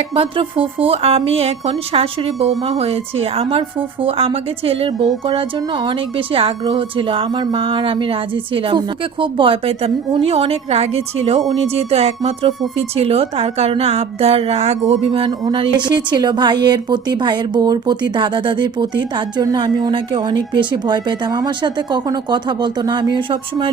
একমাত্র ফুফু, আমি এখন শাশুড়ি বৌমা হয়েছি। আমার ফুফু আমাকে ছেলের বউ করার জন্য অনেক বেশি আগ্রহ ছিল। আমার মা আর আমি রাজি ছিলাম ফুফুকে খুব ভয় পাইতাম উনি অনেক রাগে ছিল। উনি যেহেতু একমাত্র ফুফি ছিল, তার কারণে আবদার, রাগ, অভিমান ওনার বেশি ছিল। ভাইয়ের প্রতি, ভাইয়ের বউর প্রতি দাদা দাদির প্রতি, তার জন্য আমি ওনাকে অনেক বেশি ভয় পেতাম। আমার সাথে কখনো কথা বলতো না। আমিও সবসময়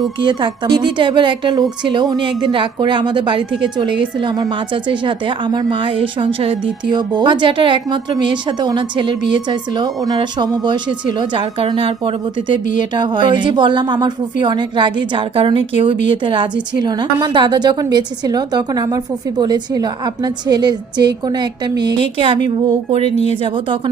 লুকিয়ে থাকতাম। দিদি টাইপের একটা লোক ছিল। উনি একদিন রাগ করে আমাদের বাড়ি থেকে চলে গেছিল। আমার মা চাচির সাথে। আমার মা এই সংসারের দ্বিতীয় বউ। আমার জ্যাঠার একমাত্র মেয়ের সাথে ওনার ছেলের বিয়ে চাইছিল। ওনারা সমবয়সী ছিল যার কারণে আর পরবর্তীতে বিয়েটা হয় ওই যে বললাম আমার ফুফি অনেক রাগী যার কারণে কেউ বিয়েতে রাজি ছিল না। আমার দাদা যখন বেঁচে ছিল তখন আমার ফুফি বলেছিল আপনার ছেলে যে কোনো একটা মেয়েকে আমি বউ করে নিয়ে যাব। তখন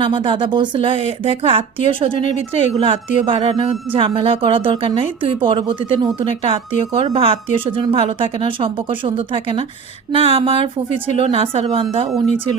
আমার দাদা বলছিল "এ, দেখো আত্মীয় স্বজনের ভিতরে এগুলো আত্মীয় বাড়ানো ঝামেলা করার দরকার নাই। তুই পরবর্তীতে নতুন একটা আত্মীয় কর বা আত্মীয় স্বজন ভালো থাকে না সম্পর্ক সুন্দর থাকে না। না আমার ফুফি ছিল নাসার বান্দা উনি ছিল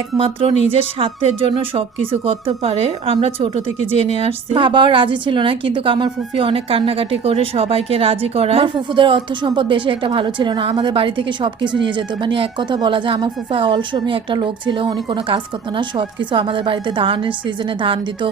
একমাত্র নিজের স্বার্থের জন্য সব কিছু করতে পারে। আমরা ছোট থেকে জেনে আসছি। বাবাও রাজি ছিল না, কিন্তু আমার ফুফি অনেক কান্নাকাটি করে সবাইকে রাজি করা আমার ফুফুদের অর্থ সম্পদ বেশি একটা ভালো ছিল না। আমাদের বাড়ি থেকে সব কিছু নিয়ে যেত। মানে এক কথা বলা যায়, আমার ফুফা অলসমী একটা লোক ছিল। উনি কোনো কাজ করতো না। সব কিছু আমাদের বাড়িতে ধানের সিজনে ধান দিত,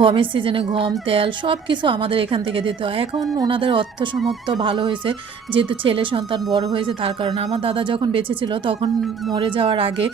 গমের সিজনে গম, তেল সব কিছু আমাদের এখান থেকে দিত। এখন ওনাদের অর্থ সমর্থ ভালো হয়েছে। যেহেতু ছেলে সন্তান বড় হয়েছে, তার কারণে। আমার দাদা যখন বেঁচে ছিল, তখন মরে যাওয়ার আগে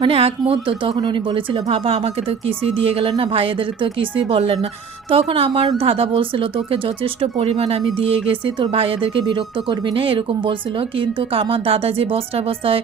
মানে এক মুহূর্ত তখন উনি বলেছিল, বাবা, আমাকে তো কিছুই দিয়ে গেলেন না, ভাইয়েদের তো কিছুই বললেন না। তখন আমার দাদা বলছিল, তোকে যথেষ্ট পরিমাণ আমি দিয়ে গেছি, তোর ভাইয়াদেরকে বিরক্ত করবি না, এরকম বলছিল। কিন্তু আমার দাদা যে বস্তা বস্তায়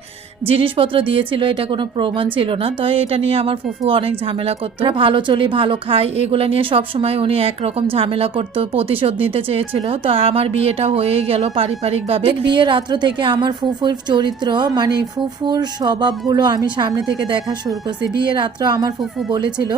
জিনিসপত্র দিয়েছিল, এটা কোনো প্রমাণ ছিল না। তো এটা নিয়ে আমার ফুফু অনেক ঝামেলা করতো। ভালো চলি, ভালো খাই, এগুলো নিয়ে সব সময় উনি একরকম ঝামেলা করতো, প্রতিশোধ নিতে চেয়েছিল। তো আমার বিয়েটা হয়ে গেল পারিবারিকভাবে। বিয়ের রাত্র থেকে আমার ফুফুর চরিত্র মানে ফুফুর স্বভাবগুলো আমি সামনে থেকে দেখা শুরু করছি। বিয়ের রাত্র আমার ফুফু বলেছিল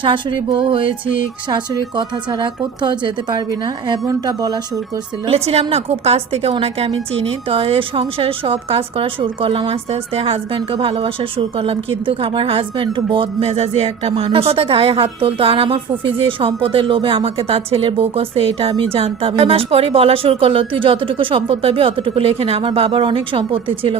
শাশুড়ি বউ হয়েছি শাশুড়ির কথা ছাড়া কোথাও যেতে পারবি না এমনটা বলা শুরু করছিল। বলেছিলাম না খুব কাছ থেকে ওনাকে আমি চিনি তো সংসারে সব কাজ করা শুরু করলাম আস্তে আস্তে হাজব্যান্ডকে ভালোবাসা শুরু করলাম কিন্তু আমার হাজব্যান্ড বদ মেজাজি একটা মানুষ। কথা গায়ে হাত তুলতো আর আমার ফুফি যে সম্পদের লোভে আমাকে তার ছেলের বউ করছে এটা আমি জানতাম মাস পরই বলা শুরু করল তুই যতটুকু সম্পদ পাবি অতটুকু লেখে না। আমার বাবার অনেক সম্পত্তি ছিল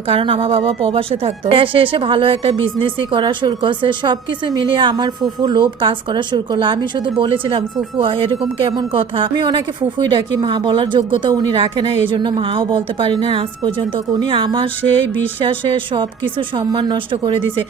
কারণ আমার বাবা প্রবাসে থাকতো। দেশে এসে ভালো একটা বিজনেসই করা শুরু করছে সবকিছু মিলিয়ে আমার ফুফু লোভ কাজ করা শুরু করল। আমি শুধু বলেছিলাম ফুফু এরকম কেমন কথা? আমি ওনাকে ফুফুই ডাকি, মা বলার যোগ্যতা উনি রাখে না এই জন্য মাও বলতে পারি না, আজ পর্যন্ত উনি আমার সেই বিশ্বাসে সব কিছু সম্মান নষ্ট করে দিছে।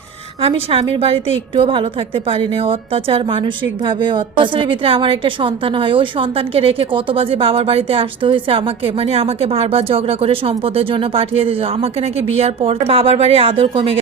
আমি স্বামীর বাড়িতে একটুও ভালো থাকতে পারি না, অত্যাচার মানসিকভাবে অত্যাচারের ভিতরে আমার একটা সন্তান হয়। ওই সন্তানকে রেখে কত বাজে বাবার বাড়িতে আসতে হয়েছে আমাকে মানে আমাকে বারবার ঝগড়া করে সম্পদের জন্য পাঠিয়ে দিয়েছে। আমাকে নাকি বিয়ার পর বাবার বাড়ি আদর কমে